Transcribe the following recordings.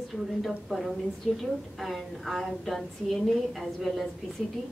Um, student of Param Institute and I have done CNA as well as PCT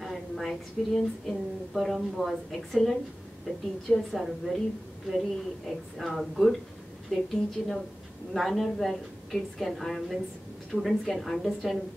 and my experience in Param was excellent. The teachers are very, very uh, good. They teach in a manner where kids can, uh, means students can understand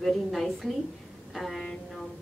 very nicely and um,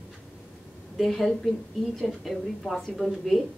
they help in each and every possible way.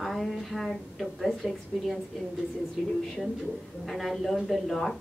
I had the best experience in this institution and I learned a lot.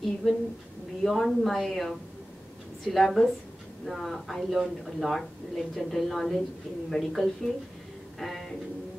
Even beyond my uh, syllabus, uh, I learned a lot, like general knowledge in medical field and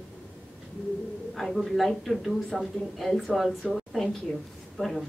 I would like to do something else also. Thank you, Param.